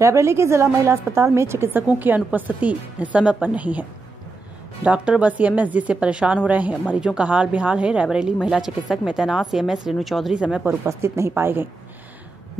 रायबरेली के जिला महिला अस्पताल में चिकित्सकों की अनुपस्थिति समय पर नहीं है। डॉक्टर व सीएमएस जिससे परेशान हो रहे हैं, मरीजों का हाल बेहाल है। रायबरेली महिला चिकित्सक में तैनात सीएमएस रेणु चौधरी समय पर उपस्थित नहीं पाए गए।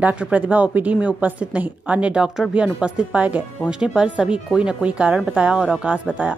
डॉक्टर प्रतिभा ओपीडी में उपस्थित नहीं, अन्य डॉक्टर भी अनुपस्थित पाए गए। पहुँचने पर सभी कोई न कोई कारण बताया और अवकाश बताया।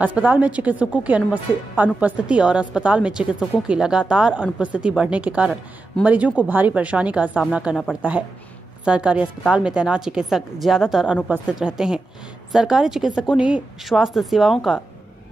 अस्पताल में चिकित्सकों की अनुपस्थिति और अस्पताल में चिकित्सकों की लगातार अनुपस्थिति बढ़ने के कारण मरीजों को भारी परेशानी का सामना करना पड़ता है। सरकारी अस्पताल में तैनात चिकित्सक ज़्यादातर अनुपस्थित रहते हैं। सरकारी चिकित्सकों ने स्वास्थ्य सेवाओं का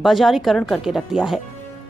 बाजारीकरण करके रख दिया है।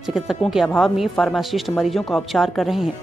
चिकित्सकों के अभाव में फार्मासिस्ट मरीजों का उपचार कर रहे हैं।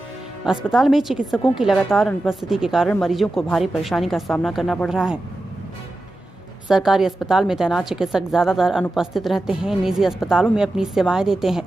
अस्पताल में चिकित्सकों की लगातार अनुपस्थिति के कारण मरीजों को भारी परेशानी का सामना करना पड़ रहा है। सरकारी अस्पताल में तैनात चिकित्सक ज़्यादातर अनुपस्थित रहते हैं, निजी अस्पतालों में अपनी सेवाएँ देते हैं।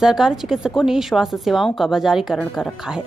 सरकारी चिकित्सकों ने स्वास्थ्य सेवाओं का बाजारीकरण कर रखा है।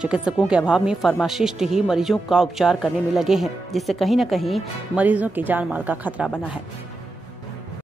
चिकित्सकों के अभाव में फार्मासिस्ट ही मरीजों का उपचार करने में लगे हैं, जिससे कहीं न कहीं मरीजों की जान माल का खतरा बना है।